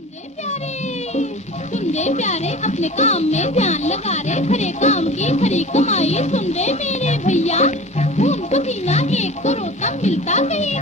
प्यारे प्यारे अपने काम में ध्यान लगा रे खरे काम की खरी कमाई सुन रे मेरे भैया। एक करो तब मिलता कहीं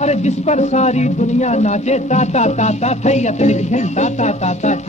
अरे जिस पर सारी दुनिया नाचे, ताता ताता थैया तेरे बिघन ताता ताता।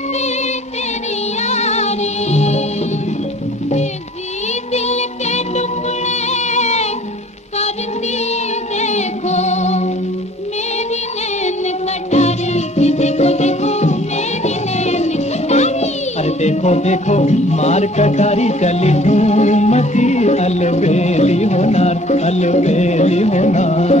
कटारी देखो देखो, मार कटारी चली झूमती अलबेली होनार अलबेली होनार।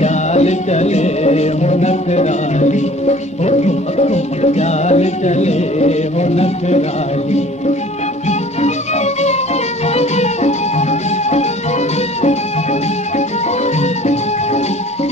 चाल चले हो नखराली चाल चले हो नखराली।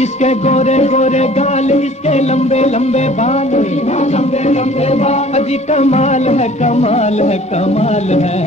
इसके गोरे गोरे गाल, इसके लंबे लंबे बाल। अजी कमाल है कमाल है कमाल है।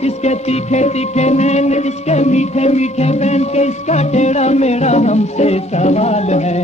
इसके तीखे तीखे नैन, इसके मीठे मीठे बैन के इसका टेढ़ा मेरा हमसे सवाल है।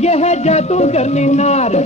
यह है जादूगर नीनार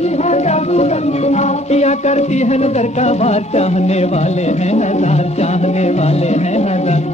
किया करती है नज़र का बार चाहने वाले हैं, हज़ार, चाहने वाले हैं, हज़ार।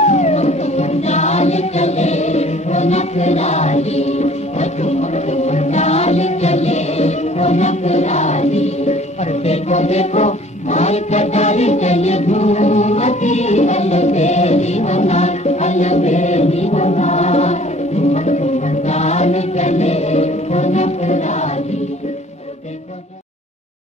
देखो माल कटारी चल घूमती हल